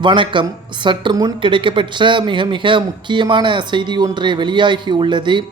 வணக்கம். சற்று முன் கிடைக்கப்பெற்ற மிக மிக முக்கியமான செய்தி ஒன்று வெளியாகி உள்ளது.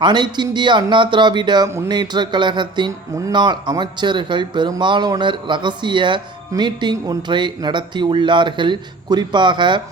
அனைத்திந்திய அண்ணா திராவிட முன்னேற்றக் கழகத்தின் முன்னாள் அமைச்சர்கள் பெரும்பாலானோர் ரகசிய மீட்டிங் ஒன்றை நடத்தியுள்ளார்கள். குறிப்பாக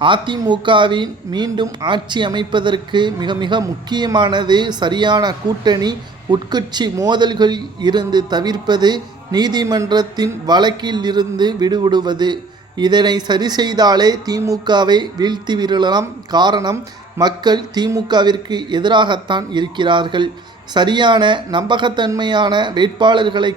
அதிமுகவின் மீண்டும் ஆட்சி அமைப்பதற்கு மிக மிக முக்கியமானது சரியான கூட்டணி உட்கட்சி மோதல்கள் இருந்து தவிர்ப்பது நீதிமன்றத்தின் வழக்கில் இருந்து விடுவிடுவது இதனை சரி செய்தாலே திமுகவை வீழ்த்தி விடலாம் காரணம் மக்கள் திமுகவிற்கு எதிராகத்தான் இருக்கிறார்கள். சரியான நம்பகத்தன்மையான வேட்பாளர்களை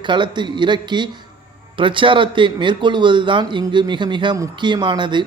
களத்தில் இறக்கி பிரச்சாரத்தை மேற்கொள்வதுதான் இங்கு மிக மிக முக்கியமானது.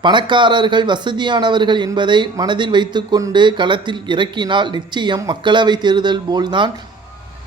பணக்காரர்கள் வசதியானவர்கள் என்பதை மனதில் வைத்துக்கொண்டு களத்தில் இறக்கினால் நிச்சயம் மக்களவை தேர்தல் போல்தான்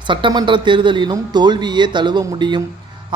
சட்டமன்ற தேர்தலிலும் தோல்வியே தழுவ முடியும்.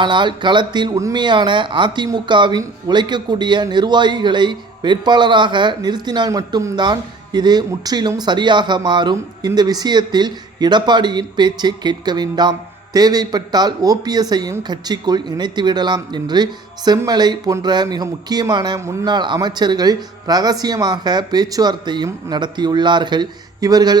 ஆனால் களத்தில் உண்மையான அதிமுகவின் உழைக்கக்கூடிய நிர்வாகிகளை வேட்பாளராக நிறுத்தினால் மட்டும்தான் இது முற்றிலும் சரியாக மாறும். இந்த விஷயத்தில் எடப்பாடியின் பேச்சை கேட்க வேண்டாம். தேவைப்பட்டால் ஓபிஎஸ்ஐயும் கட்சிக்குள் இணைத்துவிடலாம் என்று செம்மலை போன்ற மிக முக்கியமான முன்னாள் அமைச்சர்கள் ரகசியமாக பேச்சுவார்த்தையும் நடத்தியுள்ளார்கள். இவர்கள்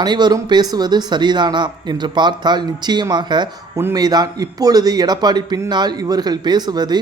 அனைவரும் பேசுவது சரிதானா? என்று பார்த்தால் நிச்சயமாக உண்மைதான். இப்பொழுது எடப்பாடி பின்னால் இவர்கள் பேசுவது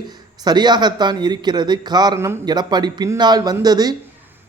சரியாகத்தான் இருக்கிறது. காரணம் எடப்பாடி பின்னால் வந்தது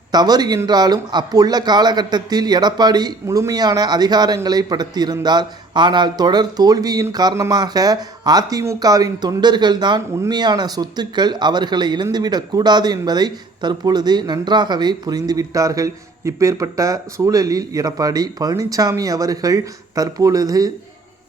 தவறு என்றாலும் அப்புள்ள காலகட்டத்தில் எடப்பாடி முழுமையான அதிகாரங்களை படுத்தியிருந்தார் ஆனால் தொடர் தோல்வியின் காரணமாக அதிமுகவின் தொண்டர்கள்தான் உண்மையான சொத்துக்கள் அவர்களை இழந்துவிடக்கூடாது என்பதை தற்பொழுது நன்றாகவே புரிந்துவிட்டார்கள். இப்பேற்பட்ட சூழலில் எடப்பாடி பழனிசாமி அவர்கள் தற்பொழுது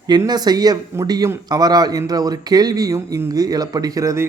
என்ன செய்ய முடியும் அவரால் என்ற ஒரு கேள்வியும் இங்கு எழப்படுகிறது.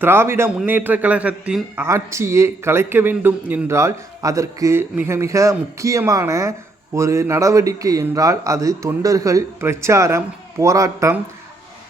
திராவிட முன்னேற்ற கழகத்தின் ஆட்சியே கலைக்க வேண்டும் என்றால் அதற்கு மிக மிக முக்கியமான ஒரு நடவடிக்கை என்றால் அது தொண்டர்கள் பிரச்சாரம் போராட்டம்.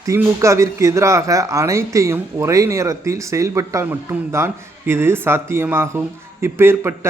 திமுகவிற்கு எதிராக அனைத்தையும் ஒரே நேரத்தில் செயல்பட்டால் மட்டும்தான் இது சாத்தியமாகும். இப்பேற்பட்ட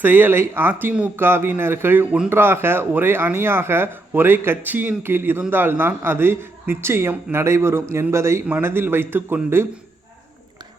செயலை அதிமுகவினர்கள் ஒன்றாக ஒரே அணியாக ஒரே கட்சியின் கீழ் இருந்தால்தான் அது நிச்சயம் நடைபெறும் என்பதை மனதில் வைத்துக்கொண்டு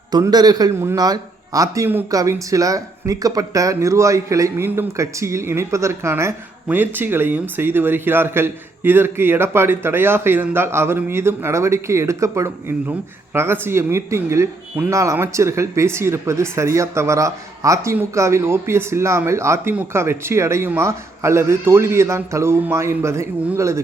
தொண்டர்கள் முன்னால் அதிமுகவின் சில நீக்கப்பட்ட நிர்வாகிகளை மீண்டும் கட்சியில் இணைப்பதற்கான முயற்சிகளையும் செய்து வருகிறார்கள். இதற்கு எடப்பாடி தடையாக இருந்தால் அவர் மீதும் நடவடிக்கை எடுக்கப்படும் என்றும் ரகசிய மீட்டிங்கில் முன்னாள் அமைச்சர்கள் பேசியிருப்பது சரியா தவறா? அதிமுகவில் ஓபிஎஸ் இல்லாமல் அதிமுக வெற்றி அடையுமா? அல்லது தோல்வியை தான் தழுவுமா? என்பதை உங்களது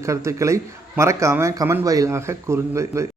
கருத்துக்களை மறக்காமல் கமெண்ட் வாயிலாக கூறுங்கள்.